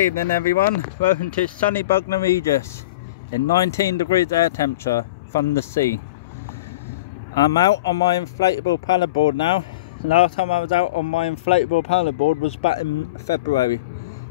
Good evening everyone, welcome to sunny Bognor Regis in 19 degrees air temperature from the sea. I'm out on my inflatable paddleboard now. Last time I was out on my inflatable paddleboard was back in February.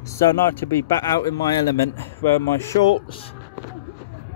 So nice to be back out in my element, wearing my shorts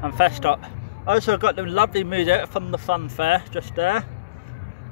and fessed up. Also got the lovely music from the fun fair just there,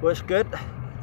was good.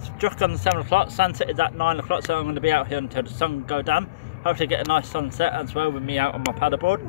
It's on the 7 o'clock, sunset is at 9 o'clock so I'm going to be out here until the sun go down. Hopefully get a nice sunset as well with me out on my paddleboard.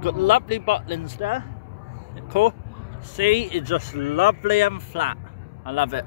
Got lovely bottlings there. Cool. Sea is just lovely and flat. I love it.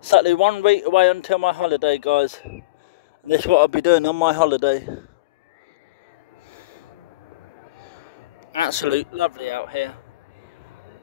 Exactly one week away until my holiday, guys. And this is what I'll be doing on my holiday. Absolute lovely out here.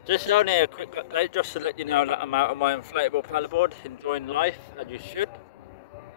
Is only a quick update just to let you know that I'm out on my inflatable paddleboard enjoying life as you should.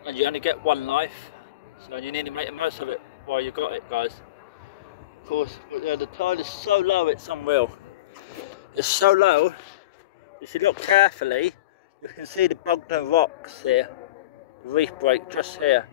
And you only get one life so you need to make the most of it while you've got it, guys. Of course, but yeah, the tide is so low, it's unreal. It's so low, if you look carefully, you can see the Bognor rocks here. The reef break just here.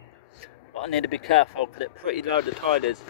But I need to be careful because it's pretty low the tide is.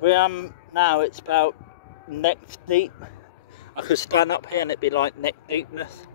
Where I'm now, it's about neck deep. I could stand up here and it'd be like neck deepness.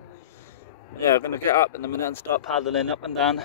Yeah, I'm to get up in a minute and start paddling up and down.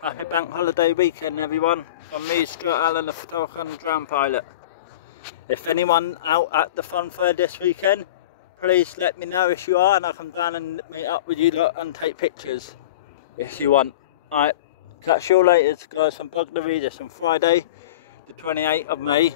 Happy bank holiday weekend everyone. From me, Stuart Allan, the and drone pilot. If anyone out at the fun fair this weekend, please let me know if you are and I'll come down and meet up with you and take pictures if you want. Alright, catch you all later guys from Bognor Regis on Friday the 28th of May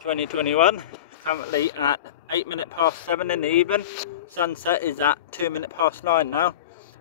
2021. Currently at 8 minutes past 7 in the evening. Sunset is at 2 minutes past 9 now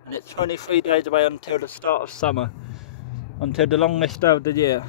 and it's 23 days away until the start of summer until the longest day of the year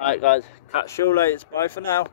alright guys catch you later bye for now